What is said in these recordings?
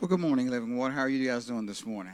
Well, good morning, Living Water. How are you guys doing this morning?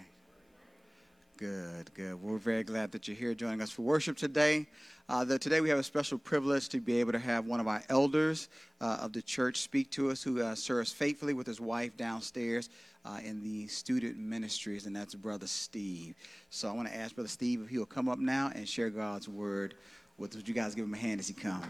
Good, good. We're very glad that you're here joining us for worship today. Uh, the, today we have a special privilege to be able to have one of our elders uh, of the church speak to us who uh, serves faithfully with his wife downstairs uh, in the student ministries, and that's Brother Steve. So I want to ask Brother Steve if he'll come up now and share God's word with us. Would you guys give him a hand as he comes?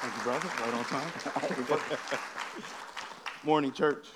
Thank you, brother. Right on time. Morning, church.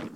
So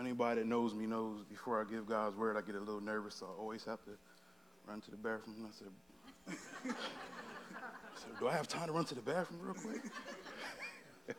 anybody that knows me knows before I give God's word, I get a little nervous, so I always have to run to the bathroom. And I said, said do I have time to run to the bathroom real quick?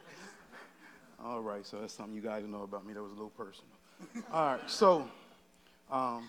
All right, so that's something you guys know about me. That was a little personal. All right, so um,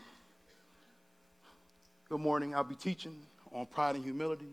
good morning. I'll be teaching on pride and humility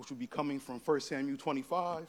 which will be coming from 1 Samuel 25, where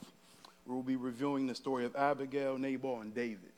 we'll be reviewing the story of Abigail, Nabal, and David.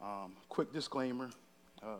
Um, quick disclaimer uh,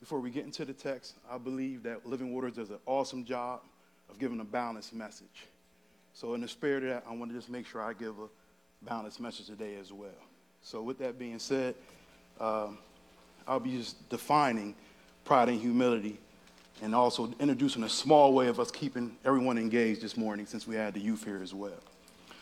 before we get into the text, I believe that Living Waters does an awesome job of giving a balanced message. So, in the spirit of that, I want to just make sure I give a balanced message today as well. So, with that being said, um, I'll be just defining pride and humility and also introducing a small way of us keeping everyone engaged this morning since we had the youth here as well.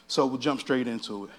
So we'll jump straight into it.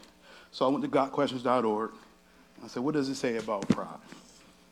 So I went to gotquestions.org. I said, what does it say about pride?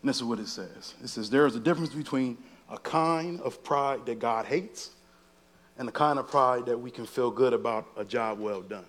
And this is what it says. It says, there is a difference between a kind of pride that God hates and the kind of pride that we can feel good about a job well done.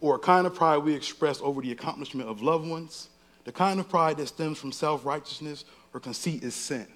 Or a kind of pride we express over the accomplishment of loved ones. The kind of pride that stems from self righteousness or conceit is sin.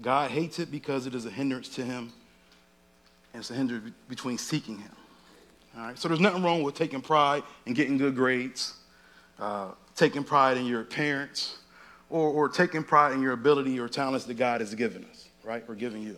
God hates it because it is a hindrance to him, and it's a hindrance between seeking him. All right. So there's nothing wrong with taking pride in getting good grades, uh, taking pride in your appearance, or, or taking pride in your ability or talents that God has given us, right, or given you.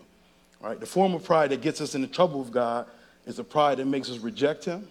Right. The form of pride that gets us into trouble with God is the pride that makes us reject him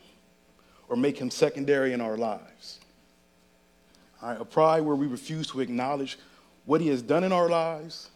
or make him secondary in our lives. All right. A pride where we refuse to acknowledge what he has done in our lives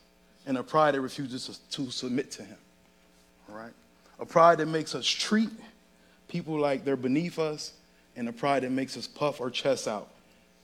and a pride that refuses to submit to him. All right? A pride that makes us treat people like they're beneath us, and a pride that makes us puff our chests out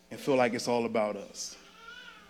and feel like it's all about us.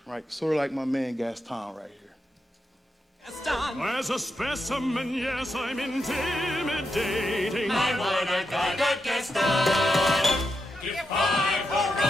Right? Sort of like my man Gaston right here. Gaston. As a specimen, yes, I'm intimidating. I wanna guard Gaston. Give five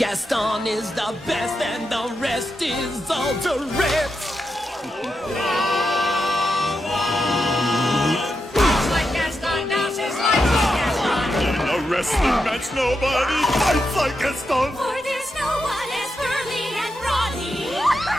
Gaston is the best and the rest is all the rest. He moves like Gaston, dances like Gaston. In a wrestling match, nobody fights like Gaston. For there's no one as burly and brawny.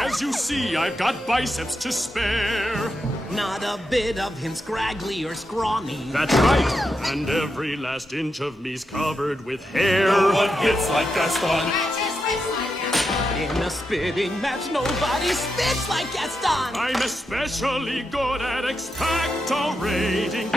As you see, I've got biceps to spare. Not a bit of him scraggly or scrawny. That's right. And every last inch of me's covered with hair. No one hits like Gaston. In a spitting match, nobody spits like Gaston. I'm especially good at expectorating.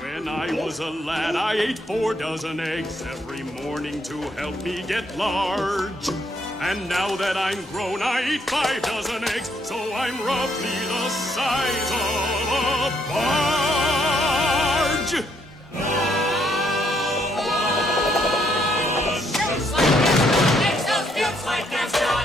When I was a lad, I ate four dozen eggs every morning to help me get large. And now that I'm grown, I eat five dozen eggs, so I'm roughly the size of a barge.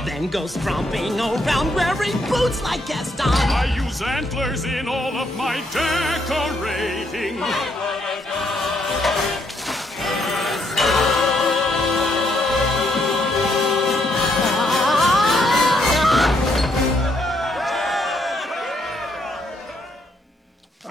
Then goes tromping around wearing boots like Gaston. I use antlers in all of my decorating. Oh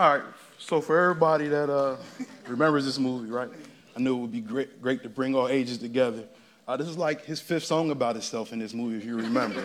All right. So for everybody that uh, remembers this movie, right? I knew it would be great, great to bring all ages together. Uh, this is like his fifth song about himself in this movie, if you remember.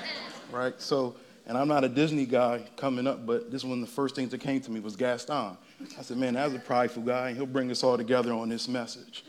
right? So, and I'm not a Disney guy coming up, but this one of the first things that came to me was Gaston. I said, man, that's a prideful guy, and he'll bring us all together on this message.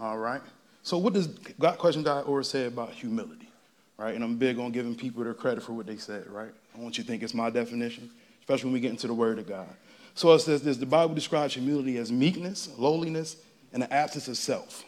All right? So, what does GotQuestions.org say about humility? Right? And I'm big on giving people their credit for what they said, right? I want you to think it's my definition, especially when we get into the Word of God. So it says this the Bible describes humility as meekness, lowliness, and the absence of self.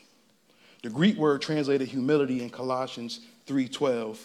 The Greek word translated humility in Colossians 3:12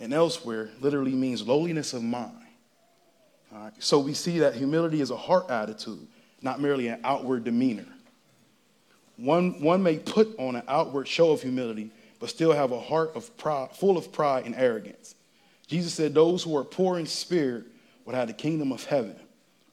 and elsewhere literally means lowliness of mind. So we see that humility is a heart attitude, not merely an outward demeanor. One, one may put on an outward show of humility, but still have a heart of pride, full of pride and arrogance. Jesus said, Those who are poor in spirit would have the kingdom of heaven.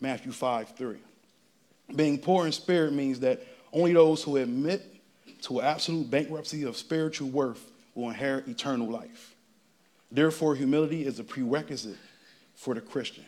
Matthew 5 3. Being poor in spirit means that only those who admit to absolute bankruptcy of spiritual worth will inherit eternal life. Therefore, humility is a prerequisite for the Christian.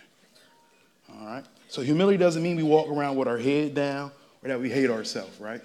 All right? So, humility doesn't mean we walk around with our head down or that we hate ourselves, right?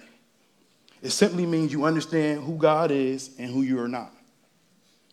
It simply means you understand who God is and who you are not.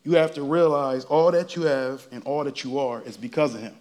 You have to realize all that you have and all that you are is because of Him.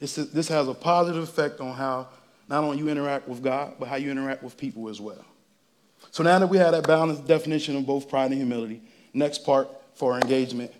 This, is, this has a positive effect on how not only you interact with God, but how you interact with people as well. So now that we have that balanced definition of both pride and humility, next part for our engagement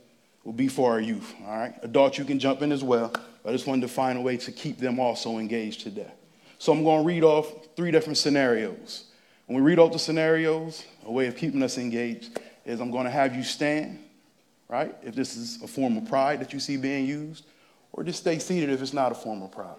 will be for our youth. All right, adults, you can jump in as well. I just wanted to find a way to keep them also engaged today. So I'm going to read off three different scenarios. When we read off the scenarios, a way of keeping us engaged is I'm going to have you stand, right? If this is a form of pride that you see being used, or just stay seated if it's not a form of pride.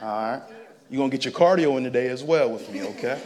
All right? You're going to get your cardio in today as well with me, okay?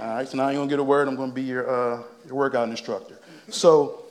All right, so now you're going to get a word. I'm going to be your, uh, your workout instructor. So,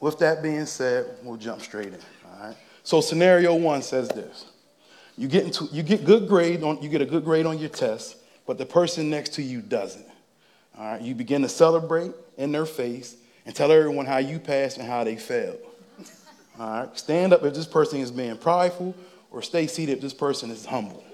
with that being said, we'll jump straight in. All right. So, scenario one says this: you get into, you get good grade on, you get a good grade on your test, but the person next to you doesn't. All right. You begin to celebrate in their face and tell everyone how you passed and how they failed. All right. Stand up if this person is being prideful, or stay seated if this person is humble.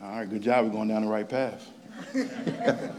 All right, good job. We're going down the right path.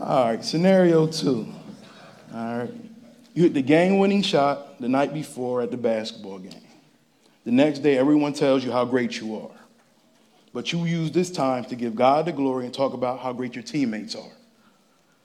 All right, scenario two. All right, you hit the game winning shot the night before at the basketball game. The next day, everyone tells you how great you are. But you use this time to give God the glory and talk about how great your teammates are.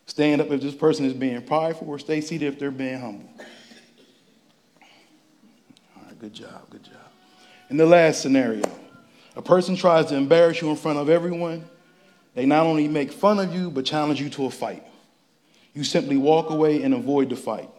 Stand up if this person is being prideful, or stay seated if they're being humble. All right, good job, good job. In the last scenario, a person tries to embarrass you in front of everyone, they not only make fun of you, but challenge you to a fight. You simply walk away and avoid the fight.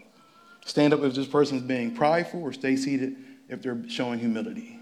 Stand up if this person is being prideful, or stay seated if they're showing humility.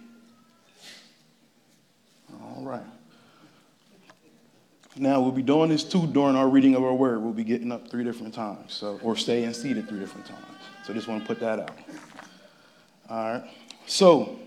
All right. Now we'll be doing this too during our reading of our word. We'll be getting up three different times, so or staying seated three different times. So just want to put that out. All right. So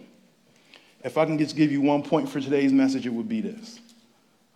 if I can just give you one point for today's message, it would be this.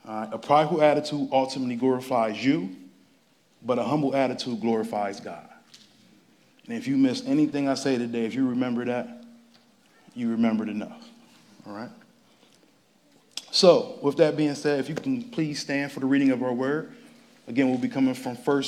a prideful attitude ultimately glorifies you, but a humble attitude glorifies God. And if you miss anything I say today, if you remember that, you remembered enough. All right? So, with that being said, if you can please stand for the reading of our word. Again, we'll be coming from 1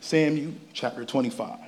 Samuel chapter 25.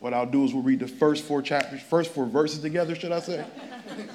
What I'll do is we'll read the first four chapters, first four verses together, should I say?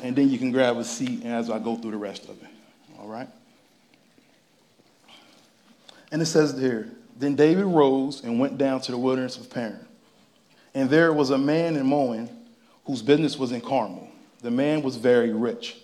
and then you can grab a seat as I go through the rest of it. All right? And it says here Then David rose and went down to the wilderness of Paran. And there was a man in Maon whose business was in Carmel. The man was very rich.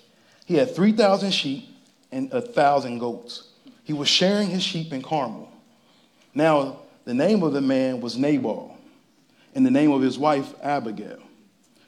He had 3,000 sheep and a 1,000 goats. He was sharing his sheep in Carmel. Now, the name of the man was Nabal, and the name of his wife, Abigail.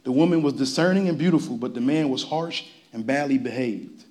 The woman was discerning and beautiful, but the man was harsh and badly behaved.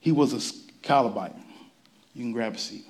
He was a Calebite. You can grab a seat.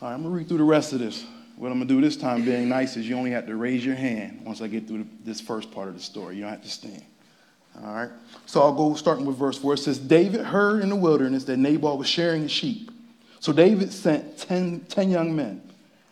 All right, I'm going to read through the rest of this. What I'm going to do this time, being nice, is you only have to raise your hand once I get through this first part of the story. You don't have to stand. All right? So I'll go starting with verse 4. It says, David heard in the wilderness that Nabal was sharing his sheep. So David sent ten, ten young men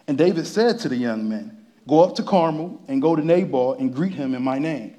and David said to the young men, Go up to Carmel and go to Nabal and greet him in my name.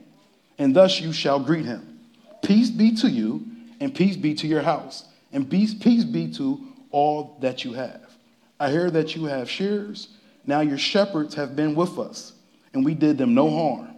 And thus you shall greet him. Peace be to you, and peace be to your house, and peace, peace be to all that you have. I hear that you have shears. Now your shepherds have been with us, and we did them no harm.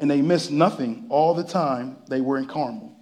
And they missed nothing all the time they were in Carmel.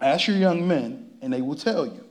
Ask your young men, and they will tell you.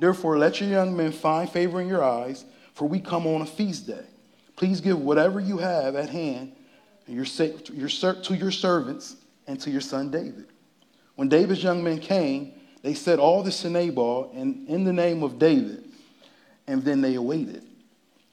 Therefore, let your young men find favor in your eyes for we come on a feast day. Please give whatever you have at hand to your servants and to your son David. When David's young men came, they said all this to Nabal and in the name of David, and then they awaited.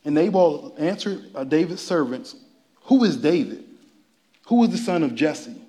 And Nabal answered uh, David's servants, Who is David? Who is the son of Jesse?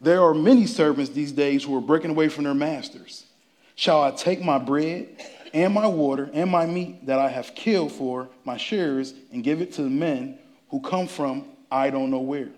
There are many servants these days who are breaking away from their masters. Shall I take my bread and my water and my meat that I have killed for my shearers and give it to the men who come from I don't know where?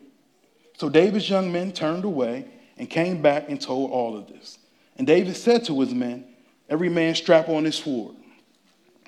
So David's young men turned away and came back and told all of this. And David said to his men, Every man strap on his sword.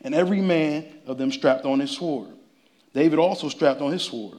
And every man of them strapped on his sword. David also strapped on his sword.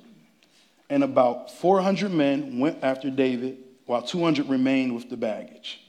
And about 400 men went after David, while 200 remained with the baggage.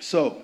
So,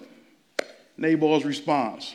Nabal's response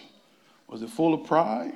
was it full of pride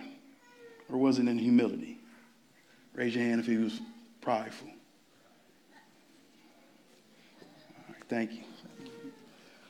or was it in humility? Raise your hand if he was prideful. All right, thank you.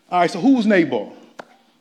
All right, so who was Nabal?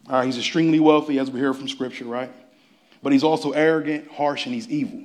All right, he's extremely wealthy, as we hear from Scripture, right? But he's also arrogant, harsh, and he's evil,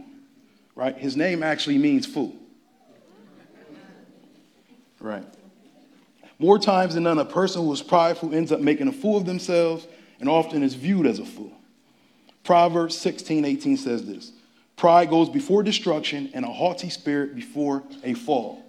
right? His name actually means fool. Right. More times than none, a person who is prideful ends up making a fool of themselves and often is viewed as a fool. Proverbs 16, 18 says this Pride goes before destruction, and a haughty spirit before a fall.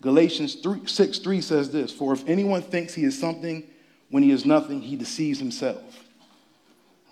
Galatians 3, 6 3 says this For if anyone thinks he is something when he is nothing, he deceives himself.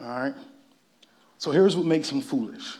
All right? So here's what makes him foolish.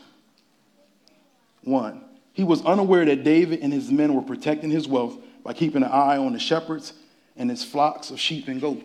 One, he was unaware that David and his men were protecting his wealth by keeping an eye on the shepherds and his flocks of sheep and goats.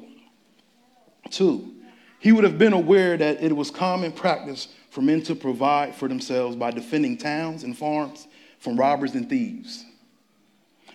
Two, he would have been aware that it was common practice for men to provide for themselves by defending towns and farms from robbers and thieves,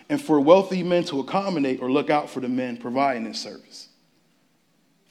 and for wealthy men to accommodate or look out for the men providing this service.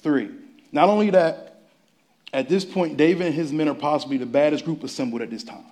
Three, not only that, at this point, David and his men are possibly the baddest group assembled at this time.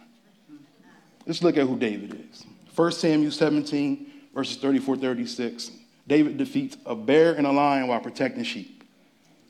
Let's look at who David is. 1 Samuel 17, verses 34 36. David defeats a bear and a lion while protecting sheep.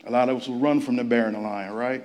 A lot of us will run from the bear and the lion, right?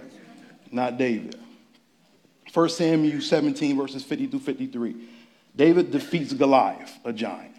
Not David. 1 Samuel 17, verses 50 through 53. David defeats Goliath, a giant.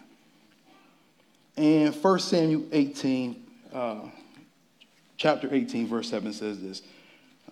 And 1 Samuel 18, uh, chapter 18, verse 7 says this.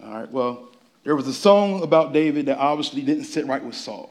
All right, well, there was a song about David that obviously didn't sit right with Saul.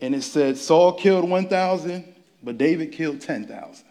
And it said, Saul killed 1,000, but David killed 10,000.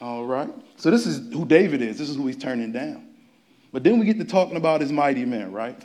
All right? So this is who David is. This is who he's turning down. But then we get to talking about his mighty men, right?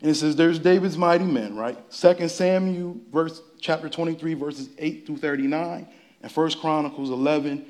And it says there's David's mighty men, right? Second Samuel, verse chapter 23, verses 8 through 39, and First Chronicles 11,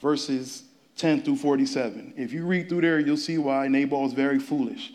verses 10 through 47. If you read through there, you'll see why Nabal is very foolish.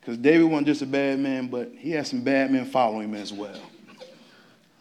Because David wasn't just a bad man, but he had some bad men following him as well.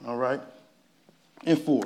All right? And four.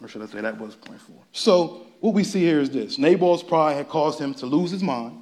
Or should I say that was point four? So what we see here is this Nabal's pride had caused him to lose his mind.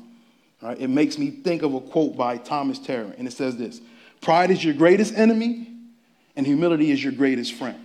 Right? It makes me think of a quote by Thomas Tarrant, and it says this Pride is your greatest enemy, and humility is your greatest friend.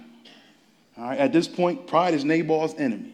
All right? At this point, pride is Nabal's enemy.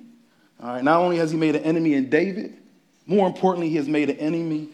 All right? Not only has he made an enemy in David, more importantly, he has made an enemy,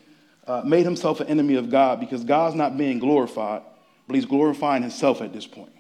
uh, made himself an enemy of God because God's not being glorified, but he's glorifying himself at this point.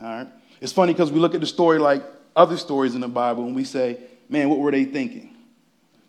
All right? It's funny because we look at the story like other stories in the Bible and we say, man, what were they thinking?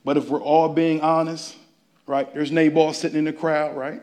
But if we're all being honest, right, there's Nabal sitting in the crowd, right?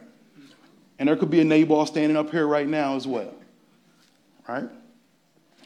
And there could be a Nabal standing up here right now as well, right?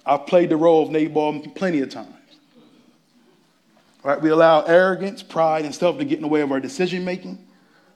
I've played the role of Nabal plenty of times. Right? We allow arrogance, pride, and stuff to get in the way of our decision making,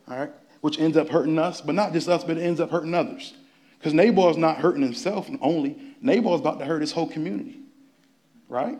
all right, which ends up hurting us, but not just us, but it ends up hurting others. Because Nabal is not hurting himself only, Nabal is about to hurt his whole community right?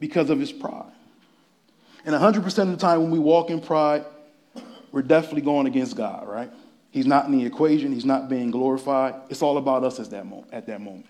Because of his pride. And 100% of the time when we walk in pride, we're definitely going against God, right? He's not in the equation, he's not being glorified. It's all about us at that moment. At that moment.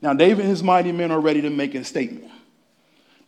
Now, David and his mighty men are ready to make a statement.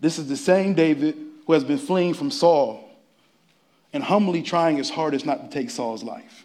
This is the same David who has been fleeing from Saul and humbly trying his hardest not to take Saul's life.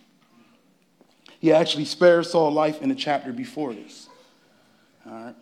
He actually spared Saul's life in the chapter before this. All right.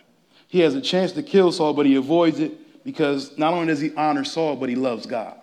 He has a chance to kill Saul, but he avoids it because not only does he honor Saul, but he loves God.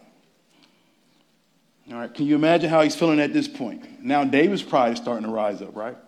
All right, can you imagine how he's feeling at this point? Now David's pride is starting to rise up, right?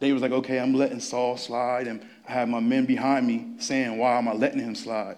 David's like, okay, I'm letting Saul slide, and I have my men behind me saying, why am I letting him slide?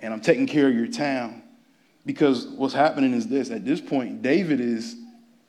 And I'm taking care of your town. Because what's happening is this at this point, David is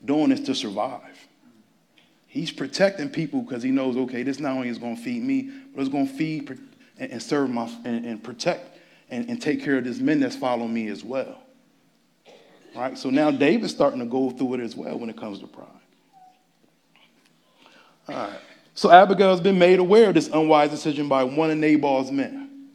doing this to survive. He's protecting people because he knows, okay, this not only is going to feed me, but it's going to feed and, serve my and, and protect and, and, take care of this men that's following me as well. Right? So now David's starting to go through it as well when it comes to pride. All right. So Abigail has been made aware of this unwise decision by one of Nabal's men.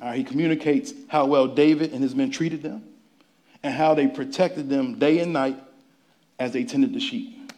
All right, he communicates how well David and his men treated them and how they protected them day and night as they tended the sheep.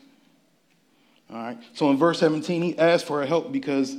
All right. So in verse 17, he asks for help because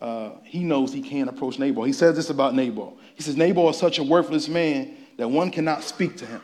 uh, he knows he can't approach Nabal. He says this about Nabal. He says, Nabal is such a worthless man that one cannot speak to him.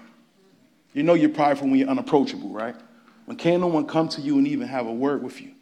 You know you're prideful when you're unapproachable, right? When can no one come to you and even have a word with you?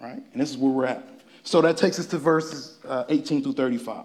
right? And this is where we're at. So that takes us to verses uh, 18 through 35.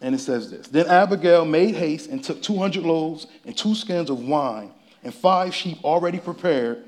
And it says this Then Abigail made haste and took 200 loaves and two skins of wine and five sheep already prepared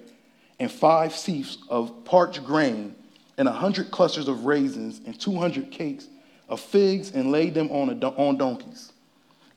and five seahs of parched grain and a hundred clusters of raisins and 200 cakes of figs and laid them on, a, on donkeys.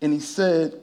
And he said,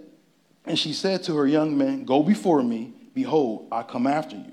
and she said to her young men, Go before me, behold, I come after you.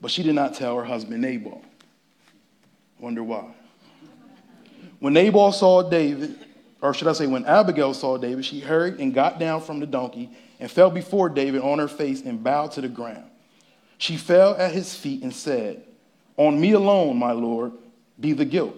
But she did not tell her husband Nabal. Wonder why. When Nabal saw David, or should I say, when Abigail saw David, she hurried and got down from the donkey and fell before David on her face and bowed to the ground. She fell at his feet and said, On me alone, my Lord, be the guilt.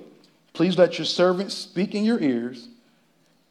Please let your servant speak in your ears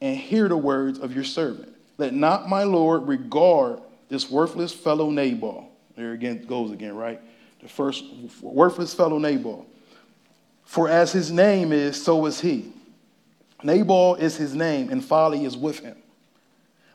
and hear the words of your servant. Let not my Lord regard this worthless fellow Nabal. There again goes again, right? The first worthless fellow Nabal. For as his name is, so is he. Nabal is his name, and folly is with him.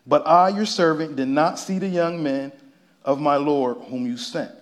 But I, your servant, did not see the young men of my Lord whom you sent.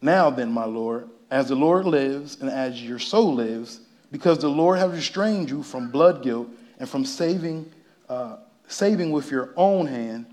Now then, my Lord, as the Lord lives, and as your soul lives, because the Lord has restrained you from blood guilt and from saving, uh, saving with your own hand,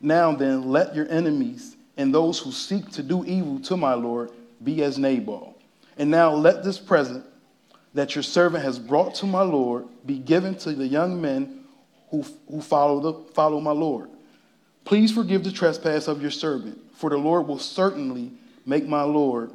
now then, let your enemies and those who seek to do evil to my Lord be as Nabal and now let this present that your servant has brought to my Lord be given to the young men who, who follow, the, follow my Lord. Please forgive the trespass of your servant, for the Lord will certainly make my Lord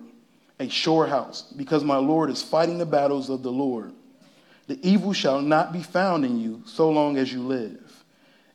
a sure house, because my Lord is fighting the battles of the Lord. The evil shall not be found in you so long as you live.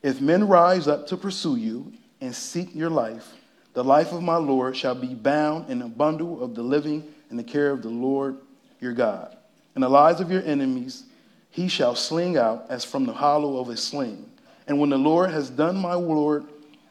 If men rise up to pursue you and seek your life, the life of my Lord shall be bound in a bundle of the living in the care of the Lord your God. And the lives of your enemies he shall sling out as from the hollow of a sling. And when the Lord has done my Lord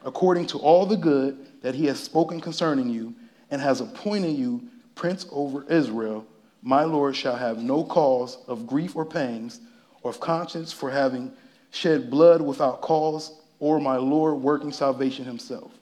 according to all the good that he has spoken concerning you, and has appointed you prince over Israel, my Lord shall have no cause of grief or pangs, or of conscience for having shed blood without cause, or my Lord working salvation himself.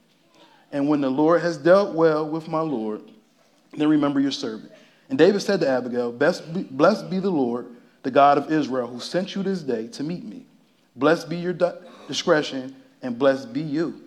And when the Lord has dealt well with my Lord, then remember your servant. And David said to Abigail, Blessed be the Lord, the God of Israel, who sent you this day to meet me. Blessed be your discretion, and blessed be you,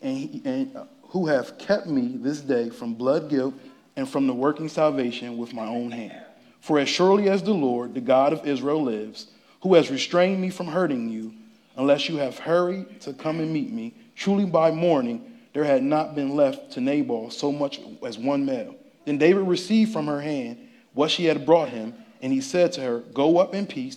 and, he, and uh, who have kept me this day from blood guilt and from the working salvation with my own hand. For as surely as the Lord, the God of Israel, lives, who has restrained me from hurting you, unless you have hurried to come and meet me, truly by morning there had not been left to Nabal so much as one male. Then David received from her hand what she had brought him, and he said to her, Go up in peace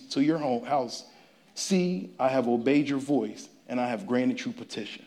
to your home house. See, I have obeyed your voice, and I have granted you petition.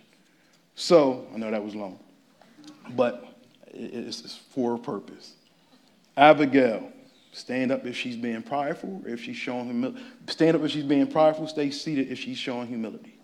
So, I know that was long, but it's for a purpose. Abigail, stand up if she's being prideful, if she's showing humility. Stand up if she's being prideful, stay seated if she's showing humility.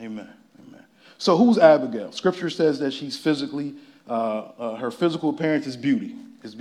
Amen, Amen. So, who's Abigail? Scripture says that she's physically, uh, uh, her physical appearance is beauty.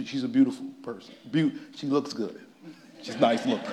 she's a beautiful person. Be- she looks good. She's nice looking.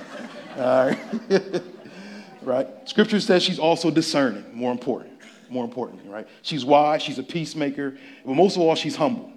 All right. right? Scripture says she's also discerning, more important. More importantly, right? She's wise, she's a peacemaker, but most of all, she's humble.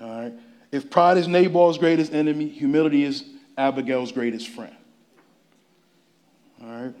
All right? If pride is Nabal's greatest enemy, humility is Abigail's greatest friend. All right?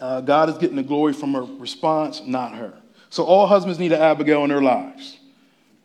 Uh, God is getting the glory from her response, not her. So all husbands need an Abigail in their lives.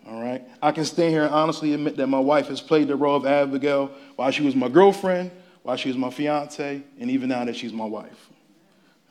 All right? I can stand here and honestly admit that my wife has played the role of Abigail while she was my girlfriend, while she was my fiance, and even now that she's my wife.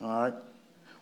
All right?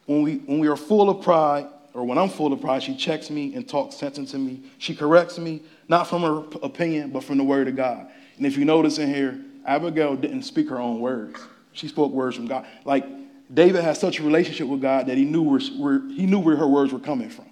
when we, when we are full of pride, or when I'm full of pride, she checks me and talks sense into me. She corrects me, not from her opinion, but from the word of God. And if you notice in here, Abigail didn't speak her own words. She spoke words from God. Like David had such a relationship with God that he knew where, where, he knew where her words were coming from.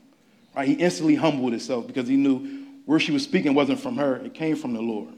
Right? He instantly humbled himself because he knew where she was speaking wasn't from her, it came from the Lord.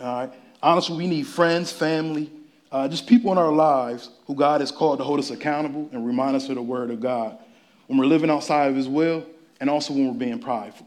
All right. Honestly, we need friends, family, uh, just people in our lives who God has called to hold us accountable and remind us of the word of God when we're living outside of his will and also when we're being prideful.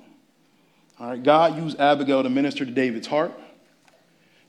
All right. God used Abigail to minister to David's heart.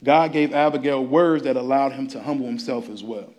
God gave Abigail words that allowed him to humble himself as well.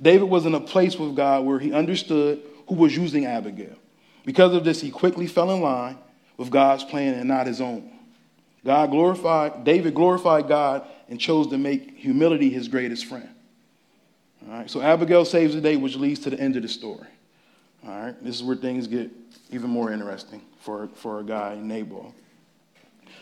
David was in a place with God where he understood who was using Abigail. Because of this, he quickly fell in line with God's plan and not his own. God glorified, David glorified God and chose to make humility his greatest friend. All right, so Abigail saves the day, which leads to the end of the story. All right, this is where things get even more interesting for, for a guy, Nabal.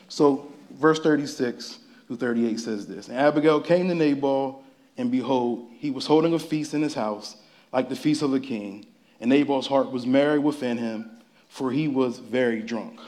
So, verse 36 through 38 says this And Abigail came to Nabal, and behold, he was holding a feast in his house, like the feast of a king. And Nabal's heart was merry within him, for he was very drunk.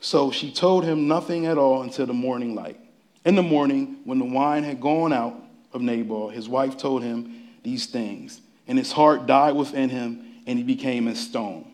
So she told him nothing at all until the morning light. In the morning, when the wine had gone out of Nabal, his wife told him these things, and his heart died within him, and he became as stone.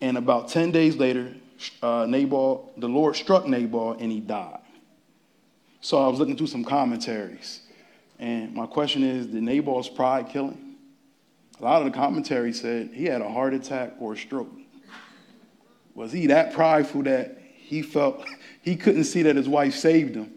And about 10 days later, uh, Nabal, the Lord struck Nabal, and he died. So I was looking through some commentaries, and my question is Did Nabal's pride kill him? A lot of the commentary said he had a heart attack or a stroke. Was he that prideful that he felt he couldn't see that his wife saved him?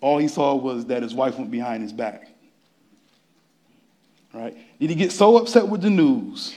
All he saw was that his wife went behind his back. Right? Did he get so upset with the news,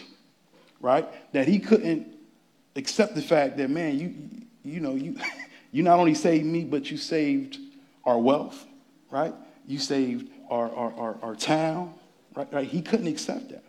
right, that he couldn't accept the fact that, man, you, you know, you, you not only saved me, but you saved our wealth, right? You saved our, our, our, our town, right? right? He couldn't accept that.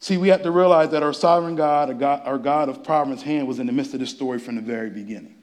See, we have to realize that our sovereign God, our God of providence hand, was in the midst of this story from the very beginning.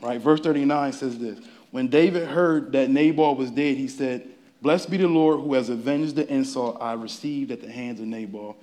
Right? Verse 39 says this When David heard that Nabal was dead, he said, Blessed be the Lord who has avenged the insult I received at the hands of Nabal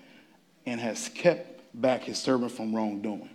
and has kept back his servant from wrongdoing.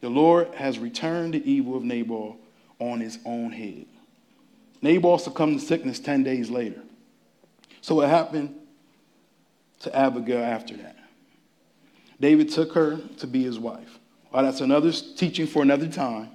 The Lord has returned the evil of Nabal on his own head. Nabal succumbed to sickness 10 days later. So, what happened to Abigail after that? David took her to be his wife. Well, that's another teaching for another time.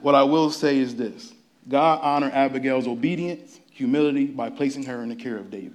What I will say is this God honored Abigail's obedience, humility by placing her in the care of David.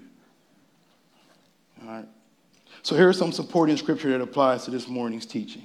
All right. So here's some supporting scripture that applies to this morning's teaching.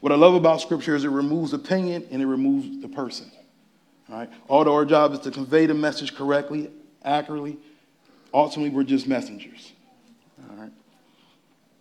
What I love about scripture is it removes opinion and it removes the person. All right. Although our job is to convey the message correctly, accurately, ultimately we're just messengers. All right.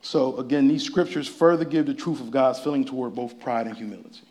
So again, these scriptures further give the truth of God's feeling toward both pride and humility.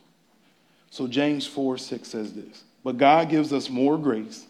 So James 4 6 says this But God gives us more grace.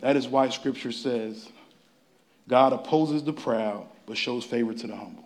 That is why scripture says, God opposes the proud, but shows favor to the humble.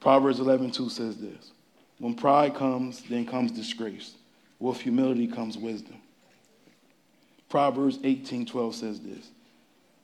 Proverbs 11 2 says this When pride comes, then comes disgrace. With humility comes wisdom. Proverbs 18 12 says this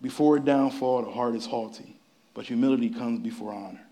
Before a downfall, the heart is haughty, but humility comes before honor.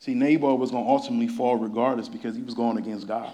See, Nabal was going to ultimately fall regardless because he was going against God.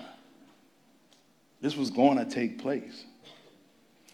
This was going to take place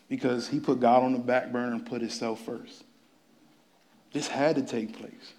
because he put God on the back burner and put himself first. This had to take place.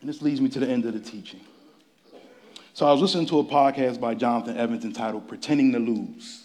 And this leads me to the end of the teaching. So I was listening to a podcast by Jonathan Evans entitled Pretending to Lose.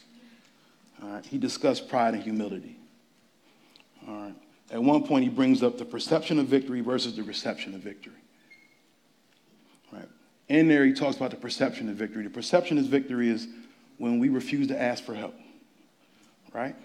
All right, he discussed pride and humility. All right. At one point, he brings up the perception of victory versus the reception of victory in there, he talks about the perception of victory. The perception of victory is when we refuse to ask for help, right?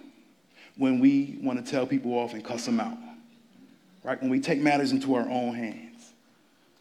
When we want to tell people off and cuss them out, right? When we take matters into our own hands,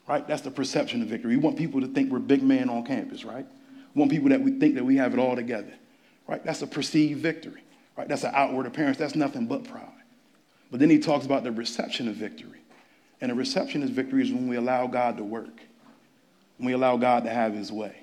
right? That's the perception of victory. We want people to think we're big men on campus, right? We want people that we think that we have it all together, right? That's a perceived victory, right? That's an outward appearance. That's nothing but pride. But then he talks about the reception of victory. And the reception of victory is when we allow God to work when we allow God to have his way.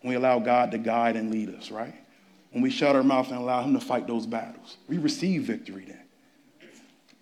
When we allow God to guide and lead us, right? When we shut our mouth and allow him to fight those battles. We receive victory then.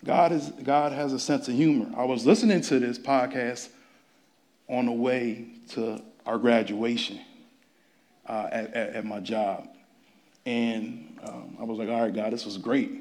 God, is, God has a sense of humor. I was listening to this podcast on the way to our graduation uh, at, at, at, my job. And um, I was like, all right, God, this was great.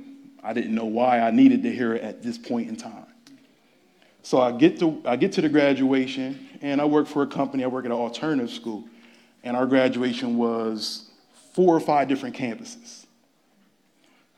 I didn't know why I needed to hear it at this point in time. So I get to, I get to the graduation, and I work for a company. I work at an alternative school. And our graduation was four or five different campuses.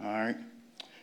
All right?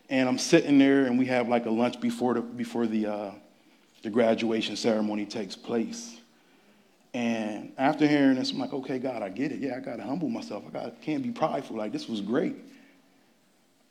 And I'm sitting there, and we have like a lunch before the, before the, uh, the graduation ceremony takes place. And after hearing this, I'm like, okay, God, I get it. Yeah, I got to humble myself. I got can't be prideful. Like, this was great.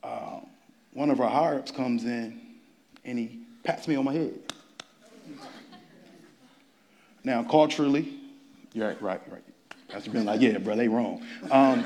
Uh, one of our higher ups comes in, and he pats me on my head. Now, culturally, you're right, right, right. Pastor been like, yeah, bro, they wrong. Um,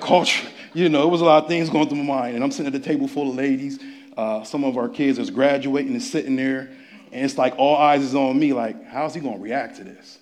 culture, you know, it was a lot of things going through my mind. And I'm sitting at a table full of ladies. Uh, some of our kids is graduating and sitting there. And it's like all eyes is on me, like, how's he to react to this?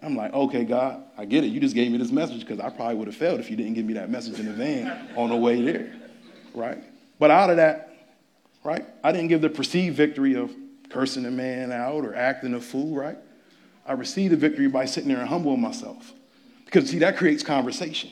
I'm like, okay, God, I get it. You just gave me this message because I probably would have failed if you didn't give me that message in the van on the way there, right? But out of that, right, I didn't give the perceived victory of cursing a man out or acting a fool, right? I received the victory by sitting there and humbling myself. Because, see, that creates conversation.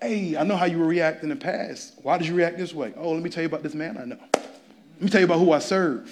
Hey, I know how you were react in the past. Why did you react this way? Oh, let me tell you about this man I know. Let me tell you about who I serve.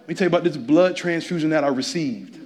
Let me tell you about this blood transfusion that I received,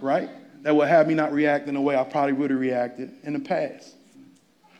right? That would have me not react in the way I probably would have reacted in the past.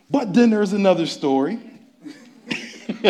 But then there's another story.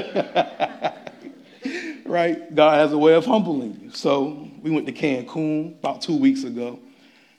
right? God has a way of humbling you. So we went to Cancun about two weeks ago,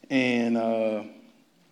and uh,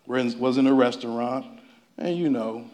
was in a restaurant, and you know,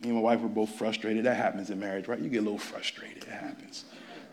me and my wife were both frustrated. That happens in marriage, right? You get a little frustrated. It happens.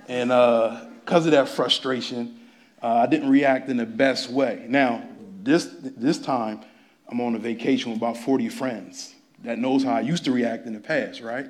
And because uh, of that frustration, uh, I didn't react in the best way. Now, this, this time, I'm on a vacation with about 40 friends that knows how I used to react in the past, right?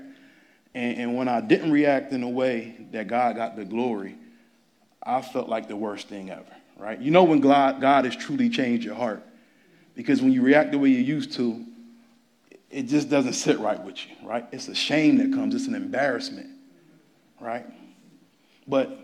And, and when I didn't react in a way that God got the glory, I felt like the worst thing ever, right? You know when God, God has truly changed your heart. Because when you react the way you used to, it just doesn't sit right with you, right? It's a shame that comes, it's an embarrassment, right? But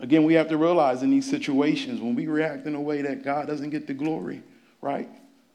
again, we have to realize in these situations, when we react in a way that God doesn't get the glory, right?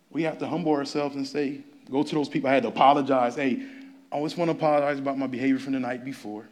We have to humble ourselves and say, go to those people. I had to apologize. Hey, I always want to apologize about my behavior from the night before.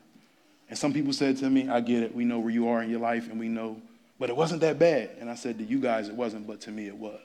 And some people said to me, I get it. We know where you are in your life and we know, but it wasn't that bad. And I said to you guys, it wasn't, but to me it was.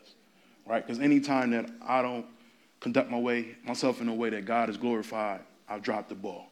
Right? Because anytime that I don't conduct my way, myself in a way that God is glorified, I've dropped the ball.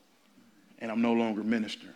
And I'm no longer ministering.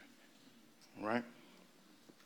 Right?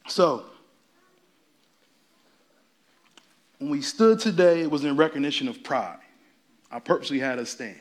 So, when we stood today, it was in recognition of pride. I purposely had us stand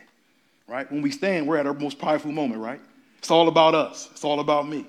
right? When we stand, we're at our most powerful moment, right? It's all about us. It's all about me,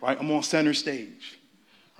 right? I'm on center stage,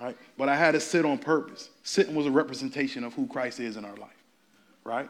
right? But I had to sit on purpose. Sitting was a representation of who Christ is in our life, right?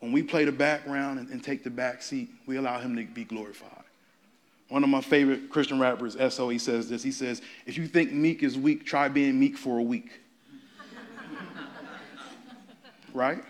When we play the background and, and take the back seat, we allow him to be glorified. One of my favorite Christian rappers, S.O., he says this. He says, if you think meek is weak, try being meek for a week. right?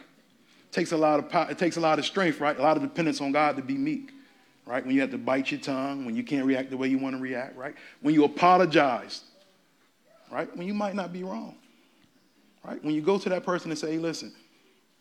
takes a lot of power, it takes a lot of strength, right? A lot of dependence on God to be meek, right? When you have to bite your tongue, when you can't react the way you want to react, right? When you apologize, right? When you might not be wrong, right? When you go to that person and say, hey, listen,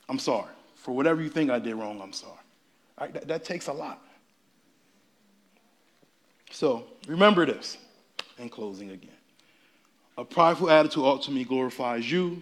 I'm sorry. For whatever you think I did wrong, I'm sorry. Right? That, that takes a lot. So remember this in closing again. A prideful attitude ultimately glorifies you,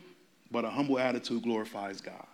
but a humble attitude glorifies God.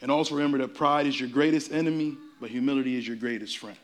And also remember that pride is your greatest enemy, but humility is your greatest friend.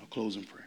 I'll close in prayer.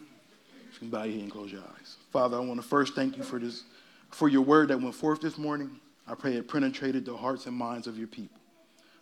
You can bow your head and close your eyes. Father, I want to first thank you for this, for your word that went forth this morning. I pray it penetrated the hearts and minds of your people.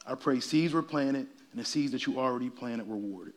I pray seeds were planted and the seeds that you already planted were watered.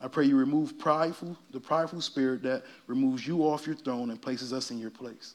I pray you remove prideful, the prideful spirit that removes you off your throne and places us in your place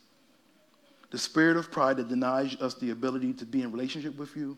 the spirit of pride that denies us the ability to be in relationship with you,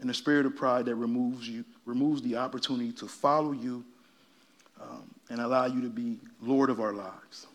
and the spirit of pride that removes you, removes the opportunity to follow you um, and allow you to be Lord of our lives.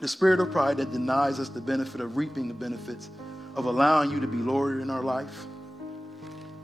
The spirit of pride that denies us the benefit of reaping the benefits of allowing you to be Lord in our life.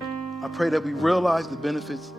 I pray that we realize the benefits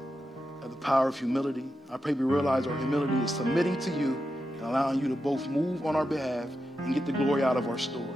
of the power of humility. I pray we realize our humility is submitting to you and allowing you to both move on our behalf and get the glory out of our story.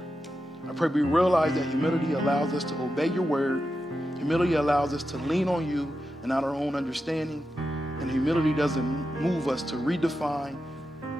I pray we realize that humility allows us to obey your word. Humility allows us to lean on you and not our own understanding. And humility doesn't move us to redefine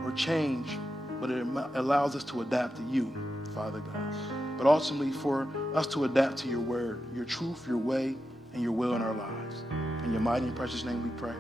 or change, but it allows us to adapt to you, Father God. But ultimately, for us to adapt to your word, your truth, your way, and your will in our lives. In your mighty and precious name we pray.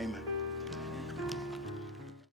Amen.